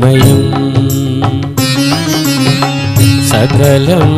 సాయిమయం సకలం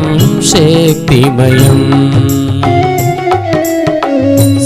శక్తిమయం.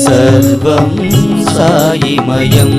సర్వం సాయిమయం.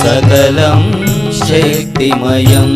సకలం శక్తిమయం.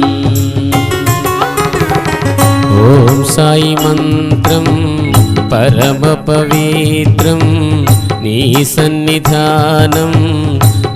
ఓం సాయి మంత్రం పరమ పవిత్రం నీ సన్నిధానం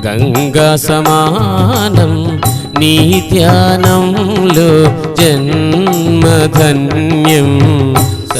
గంగా సమానం నీ ధ్యానంలో జన్మధన్యం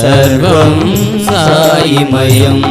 సర్వం సాయిమయం.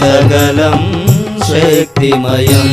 సకలం శక్తిమయం.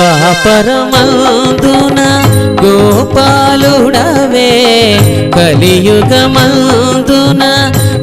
ద్వాపరమందున గోపాలుడవే. కలియుగమందున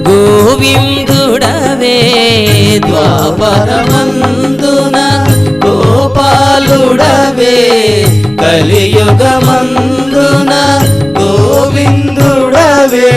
గోవిందుడవే. ద్వాపరమందున గోపాలుడవే. కలియుగమందున గోవిందుడవే.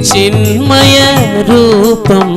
చిన్మయ రూపం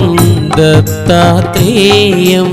దత్తాత్రేయం.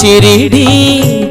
షిరిడీ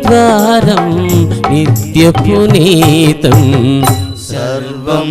ద్వారం నిత్య పునీతం సర్వం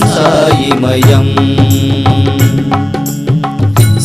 సాయిమయం.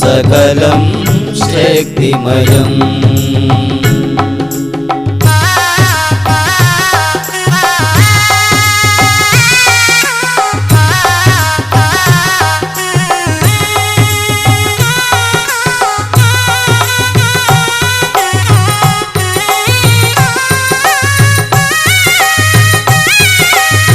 సకలం శక్తిమయం.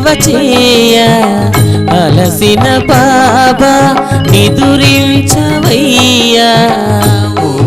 సేవ చేయ అలసిన బాబా నిదురించవయ్యా.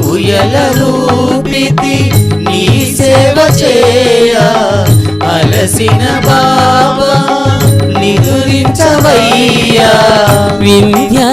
ఊయల రూపితి నీ సేవ చేయ అలసిన బాబా నిదురించవయ్యా. వింధ్యా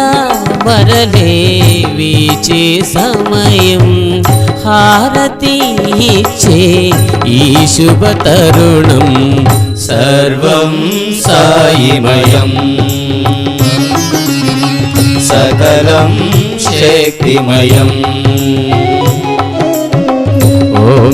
వరలే వీచే సమయం హారతి ఇచ్చే ఈ శుభ తరుణం सर्वं सायिमयम् सकलं शक्तिमयम्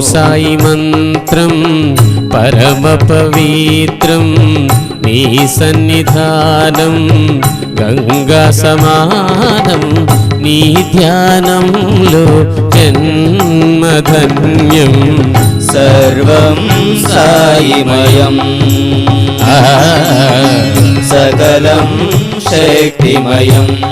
సాయి మంత్రం పరమ పవిత్రం నీ సన్నిధానం గంగా సమానం నీ ధ్యానంలో జన్మధన్యం. సర్వం సాయిమయం. సకలం శక్తిమయం.